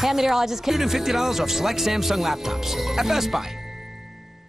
Hey, meteorologist. $150 off select Samsung laptops at Best Buy.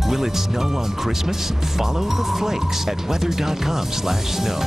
Will it snow on Christmas? Follow the flakes at weather.com slash snow.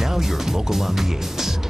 Now you're local on the 8s.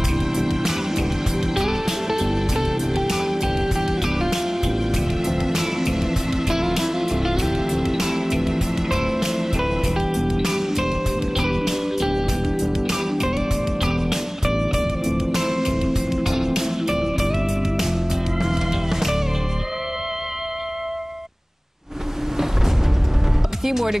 Few more to